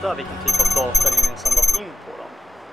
veta vilken typ av data ni har samlat in på dem.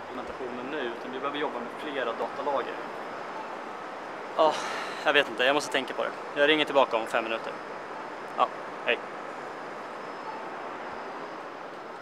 Dokumentationen nu, utan vi behöver jobba med flera datalager. Ja, jag vet inte. Jag måste tänka på det. Jag ringer tillbaka om fem minuter. Ja, hej.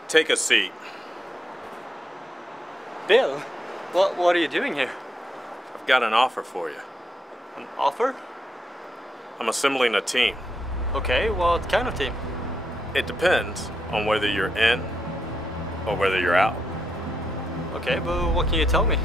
Take a seat. Bill, what, what are you doing here? I've got an offer for you. An offer? I'm assembling a team. Okay, what kind of team? It depends on whether you're in or whether you're out. Okay, but what can you tell me?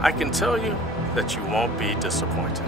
I can tell you that you won't be disappointed.